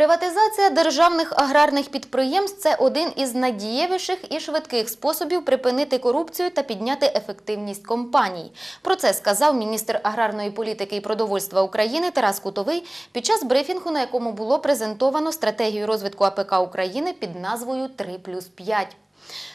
Приватизація державних аграрних підприємств це один із надієвіших і швидких способів припинити корупцію та підняти ефективність компаній. Про це сказав міністр аграрної політики і продовольства України Тарас Кутовий під час брифінгу, на якому було презентовано стратегію розвитку АПК України під назвою 3 плюс 5.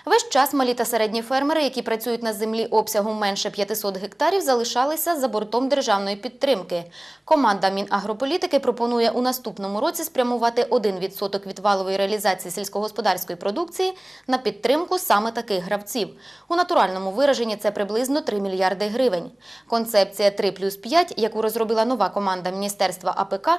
Весь час малі та середні фермери, які працюють на землі обсягом менше 500 гектарів, залишалися за бортом державної підтримки. Команда Мінагрополітики пропонує у наступному році спрямувати 1% від валової реалізації сільськогосподарської продукції на підтримку саме таких гравців. У натуральному вираженні це приблизно 3 мільярди гривень. Концепція 3 плюс 5, яку розробила нова команда Міністерства АПК,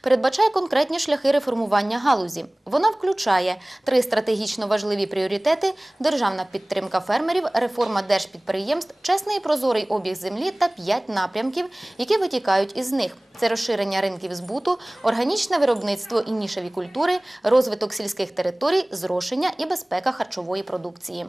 передбачає конкретні шляхи реформування галузі. Вона включає три стратегічно важливі пріоритети: державна підтримка фермерів, реформа держпідприємств, чесний і прозорий обіг землі та п'ять напрямків, які витікають із них. Це розширення ринків збуту, органічне виробництво і нішеві культури, розвиток сільських територій, зрошення і безпека харчової продукції.